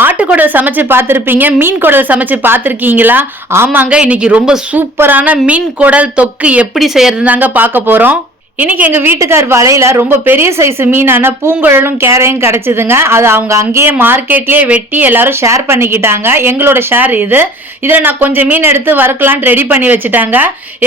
ஆட்டுக்குடல் சமைச்சு பார்த்துருப்பீங்க மீன் குடல் சமைச்சு பார்த்துருக்கீங்களா? ஆமாங்க இன்னைக்கு ரொம்ப சூப்பரான மீன் குடல் தொக்கு எப்படி செய்யறதுனாங்க பார்க்க போறோம். இன்னைக்கு எங்க வீட்டுக்கார் வலையில ரொம்ப பெரிய சைஸ் மீனான பூங்குழலும் கேரையும் கிடைச்சதுங்க. அது அவங்க அங்கேயே மார்க்கெட்லயே வெட்டி எல்லாரும் ஷேர் பண்ணிக்கிட்டாங்க. எங்களோட ஷேர் இது. இதில் நான் கொஞ்சம் மீன் எடுத்து வறுக்கலான்ட்டு ரெடி பண்ணி வச்சுட்டாங்க.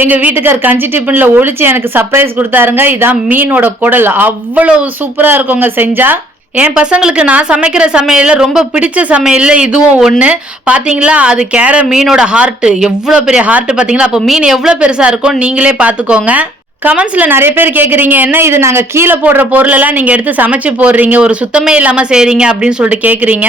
எங்க வீட்டுக்கார் கஞ்சி டிஃபனில் ஒழிச்சு எனக்கு சர்ப்ரைஸ் கொடுத்தாருங்க. இதான் மீனோட குடல். அவ்வளவு சூப்பரா இருக்குங்க செஞ்சா. என் பசங்களுக்கு நான் சமைக்கிற சமையலில் ரொம்ப பிடிச்ச சமையலில் இதுவும் ஒன்று பார்த்தீங்களா அது கேர மீனோட ஹார்ட்டு எவ்வளோ பெரிய ஹார்ட் பார்த்தீங்களா அப்போ மீன் எவ்வளோ பெருசாக இருக்கும் நீங்களே பார்த்துக்கோங்க கமெண்ட்ஸில் நிறைய பேர் கேட்குறீங்க என்ன இது? நாங்கள் கீழே போடுற பொருளெல்லாம் நீங்கள் எடுத்து சமைச்சு போடுறீங்க ஒரு சுத்தமே இல்லாமல் செய்கிறீங்க அப்படின்னு சொல்லிட்டு கேட்குறீங்க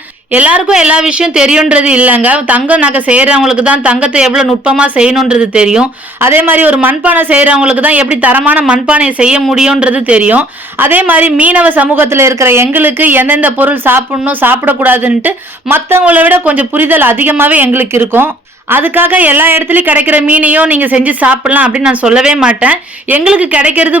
எல்லாருக்கும் எல்லா விஷயம் தெரியுன்றது இல்லைங்க. தங்கம் நகை செய்கிறவங்களுக்கு தான் தங்கத்தை எவ்வளோ நுட்பமாக செய்யணுன்றது தெரியும். அதே மாதிரி ஒரு மண்பானை செய்கிறவங்களுக்கு தான் எப்படி தரமான மண்பானையை செய்ய முடியுன்றது தெரியும். அதே மாதிரி மீனவ சமூகத்தில் இருக்கிற எங்களுக்கு எந்தெந்த பொருள் சாப்பிடணும் சாப்பிடக்கூடாதுன்ட்டு மற்றவங்கள விட கொஞ்சம் புரிதல் அதிகமாகவே எங்களுக்கு இருக்கும். அதுக்காக எல்லா இடத்துலையும் கிடைக்கிற மீனையும் நீங்கள் செஞ்சு சாப்பிட்லாம் அப்படின்னு நான் சொல்லவே மாட்டேன். எங்களுக்கு கிடைக்கிறது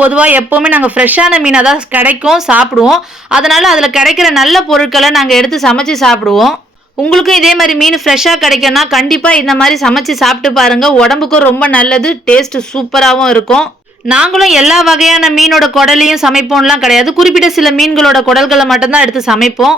பொதுவாக எப்போவுமே நாங்கள் ஃப்ரெஷ்ஷான மீனாக தான் கிடைக்கும் சாப்பிடுவோம். அதனால் அதில் கிடைக்கிற நல்ல பொருட்களை நாங்கள் எடுத்து சமைச்சு சாப்பிடுவோம். உங்களுக்கும் இதே மாதிரி மீன் ஃப்ரெஷ்ஷாக கிடைக்கும்னா கண்டிப்பாக இந்த மாதிரி சமைச்சு சாப்பிட்டு பாருங்கள் உடம்புக்கும் ரொம்ப நல்லது டேஸ்ட்டு சூப்பராகவும் இருக்கும். நாங்களும் எல்லா வகையான மீனோட குடலையும் சமைப்போம்லாம் கிடையாது. குறிப்பிட்ட சில மீன்களோட குடல்களை மட்டும்தான் எடுத்து சமைப்போம்.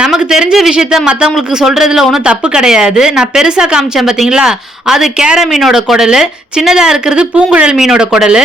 நமக்கு தெரிஞ்ச விஷயத்த மற்றவங்களுக்கு சொல்றதுல ஒன்றும் தப்பு கிடையாது. நான் பெருசாக காமிச்சேன் பார்த்தீங்களா அது கேர மீனோட குடல் சின்னதாக இருக்கிறது பூங்குழல் மீனோட குடல்.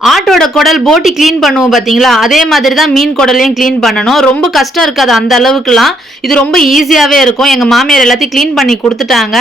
ஆட்டோட குடல் போட்டி க்ளீன் பண்ணுவோம் பார்த்தீங்களா அதே மாதிரி தான் மீன் குடலையும் க்ளீன் பண்ணணும். ரொம்ப கஷ்டம் இருக்காது அந்த அளவுக்குலாம். இது ரொம்ப ஈஸியாகவே இருக்கும். எங்கள் மாமியார் எல்லாத்தையும் க்ளீன் பண்ணி கொடுத்துட்டாங்க.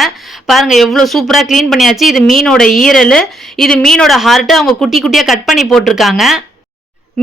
பாருங்கள் எவ்வளோ சூப்பராக க்ளீன் பண்ணியாச்சு. இது மீனோட ஈரல் இது மீனோட ஹார்ட்டு அவங்க குட்டி குட்டியாக கட் பண்ணி போட்டிருக்காங்க.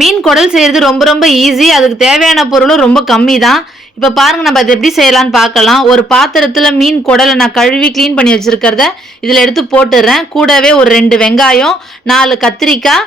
மீன் குடல் செய்கிறது ரொம்ப ரொம்ப ஈஸி அதுக்கு தேவையான பொருளும் ரொம்ப கம்மி தான் இப்போ பாருங்க நம்ம அதை எப்படி செய்யலாம்னு பார்க்கலாம். ஒரு பாத்திரத்தில் மீன் குடலை நான் கழுவி க்ளீன் பண்ணி வச்சுருக்கிறத இதில் எடுத்து போட்டுடுறேன் கூடவே ஒரு ரெண்டு வெங்காயம் நாலு கத்திரிக்காய்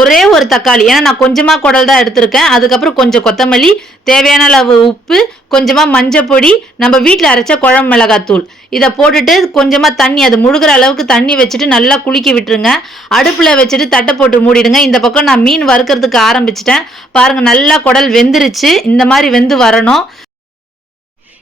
ஒரே ஒரு தக்காளி. ஏன்னா நான் கொஞ்சமாக குடல் தான் எடுத்திருக்கேன். அதுக்கப்புறம் கொஞ்சம் கொத்தமல்லி தேவையான அளவு உப்பு கொஞ்சமாக மஞ்சப்பொடி நம்ம வீட்டில் அரைச்ச குழம்பு மிளகாத்தூள். இதை போட்டுட்டு கொஞ்சமாக தண்ணி அது முழுகிற அளவுக்கு தண்ணி வச்சுட்டு நல்லா குளிக்க விட்டுருங்க. அடுப்பில் வச்சுட்டு தட்டை போட்டு மூடிடுங்க. இந்த பக்கம் நான் மீன் வறுக்கிறதுக்கு ஆரம்பிச்சிட்டேன். பாருங்கள் நல்லா குடல் வெந்துருச்சு. இந்த மாதிரி வெந்து வரணும்.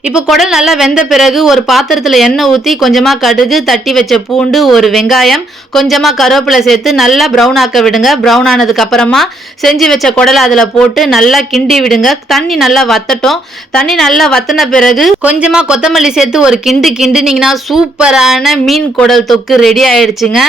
இப்போ குடல் நல்லா வெந்த பிறகு ஒரு பாத்திரத்தில் எண்ணெய் ஊற்றி கொஞ்சமாக கடுகு தட்டி வச்ச பூண்டு ஒரு வெங்காயம் கொஞ்சமாக கருவேப்பிலை சேர்த்து நல்லா ப்ரௌன் ஆக்க விடுங்க. ப்ரௌன் ஆனதுக்கு அப்புறமா செஞ்சு வச்ச குடலை அதில் போட்டு நல்லா கிண்டி விடுங்க. தண்ணி நல்லா வத்தட்டும். தண்ணி நல்லா வத்தின பிறகு கொஞ்சமாக கொத்தமல்லி சேர்த்து ஒரு கிண்டு கிண்டுனீங்கன்னா சூப்பரான மீன் குடல் தொக்கு ரெடி ஆயிடுச்சுங்க.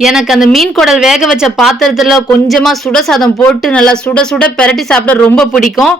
எனக்கு அந்த மீன் குடல் வேக வச்ச பாத்திரத்தில் கொஞ்சமாக சுட சாதம் போட்டு நல்லா சுட சுட பெரட்டி சாப்பிட ரொம்ப பிடிக்கும்.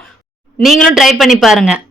நீங்களும் ட்ரை பண்ணி பாருங்கள்